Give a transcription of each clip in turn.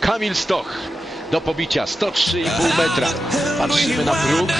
Kamil Stoch do pobicia 103,5 metra. Patrzymy na próg.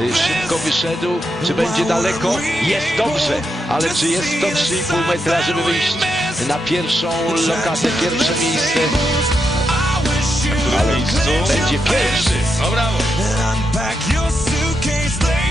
Y, Szybko wyszedł. Czy będzie daleko? Jest dobrze, ale czy jest 103,5 metra, żeby wyjść na pierwszą lokatę, pierwsze miejsce? Ale będzie pierwszy. No brawo.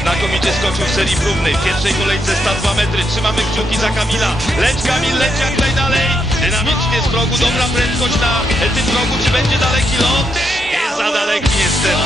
Znakomicie skoczył w serii próbnej. W pierwszej kolejce 102 metry. Trzymamy kciuki za Kamila. Leć Kamil, leć jak najdalej. Dynamicznie z progu, dobra prędkość na tym progu. Czy będzie daleki lot? Jest za daleki niestety.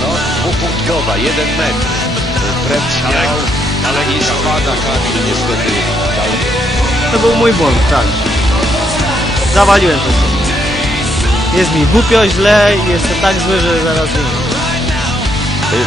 No, dwupunktowa, jeden metr. Pręd miał, ale nie spada Kamil niestety. To był mój błąd, tak. Zawaliłem to. Jest mi głupio, źle i jestem tak zły, że zaraz nie wiem.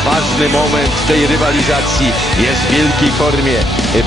Ważny moment tej rywalizacji jest w wielkiej formie.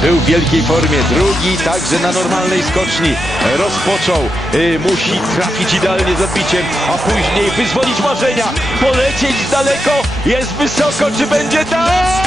Był w wielkiej formie. Drugi także na normalnej skoczni rozpoczął. Y, Musi trafić idealnie z odbiciem, a później wyzwolić marzenia. Polecieć daleko. Jest wysoko. Czy będzie daleko?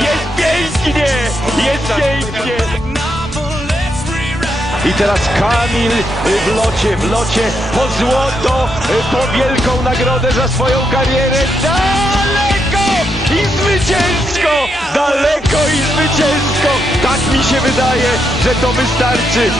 Jest pięknie! Jest pięknie! I teraz Kamil w locie, w locie po złoto, po wielką nagrodę za swoją karierę. Daleko i zwycięsko! Daleko i zwycięsko! Tak mi się wydaje, że to wystarczy.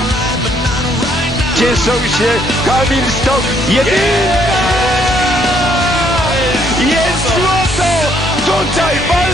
Cieszą się Kamil Stok. Jedynka! Jest złoto! Tutaj walni!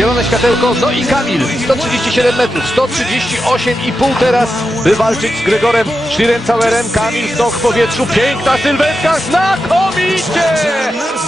Zielone światełko, no i Kamil, 137 metrów, 138,5 teraz, by walczyć z Gregorem Schlierencauerem. Kamil Stoch w powietrzu, piękna sylwetka, znakomicie!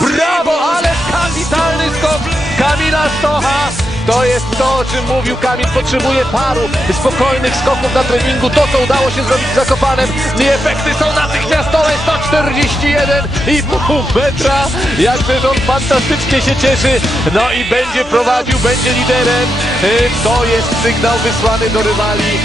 Brawo, ale kapitalny skok Kamila Stocha! To jest to, o czym mówił Kamil, potrzebuje paru spokojnych skoków na treningu. To, co udało się zrobić z Zakopanem, i efekty są natychmiastowe, 141,5 metra. Jakże on fantastycznie się cieszy, no i będzie prowadził, będzie liderem. Y, To jest sygnał wysłany do rywali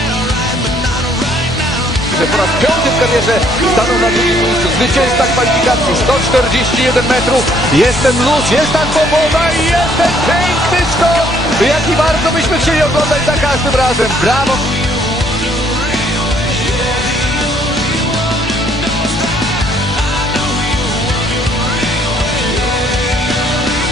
że po raz piąty w karierze stanął na drugim miejscu. Zwycięzca kwalifikacji 141 metrów. Jest ten luz, jest ta swoboda i jest ten skok, jaki bardzo byśmy chcieli oglądać za każdym razem. Brawo!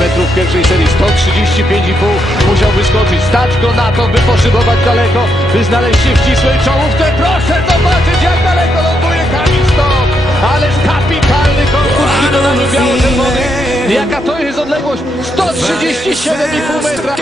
Metrów w pierwszej serii, 135,5 musiał wyskoczyć, stać go na to, by poszybować daleko, by znaleźć się w ścisłej czołówce. Proszę zobaczyć, jak daleko ląduje Kamil Stok! Ależ kapitalny konkurs wykonaniu biało-czerwonych. Jaka to jest odległość? 137,5 metra.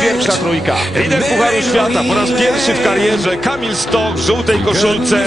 Pierwsza trójka. Lider Pucharu Świata po raz pierwszy w karierze Kamil Stok w żółtej koszulce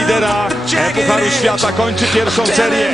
lidera Pucharu Świata kończy pierwszą serię.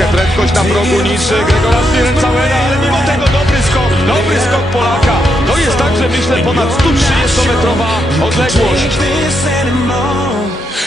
Trochę prędkość na progu niż Gregora Schlierencauera, ale mimo tego dobry skok, dobry skok Polaka. To jest także myślę ponad 130-metrowa odległość.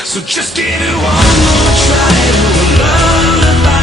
So just give it one more try to lullaby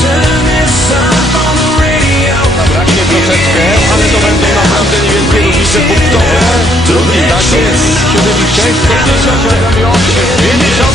turn this up on the radio. Braknie troszeczkę, ale to będą naprawdę niewielkie różnice punktowe. Drugi, tak jest, 76, 78, 50.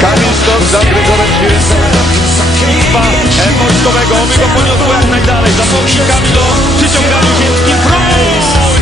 Kamil Stok za Gregorem. Wojskowego, oby go poniosło jak najdalej. Zapomnij Kamilo, przyciąganiu ziemskim prój!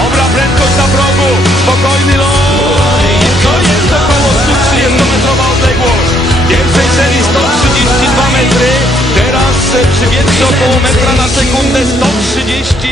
Dobra prędkość na progu, spokojny lot. To jest około 130-metrowa odległość. W pierwszej serii 132 metry, teraz e, przy wietrze około metra na sekundę 130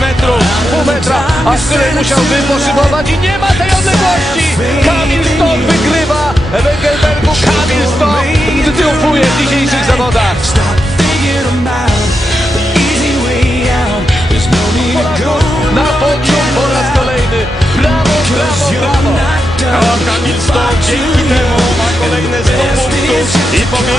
metrów. pół metra, a Sztyler musiałby poszybować i nie ma tej odległości!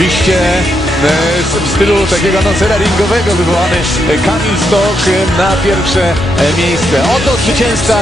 Oczywiście e, w stylu takiego anonsera ringowego wywołany e, Kamil Stok e, na pierwsze miejsce. Oto zwycięzca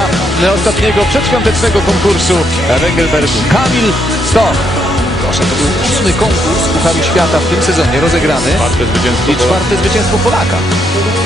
ostatniego przedświątecznego konkursu Węgelbergu. Kamil Stok. Proszę, to był ósmy konkurs Pucharu Świata w tym sezonie rozegrany Czwarte zwycięstwo i czwarte zwycięstwo Polaka.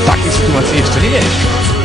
Takiej sytuacji jeszcze nie mieliśmy.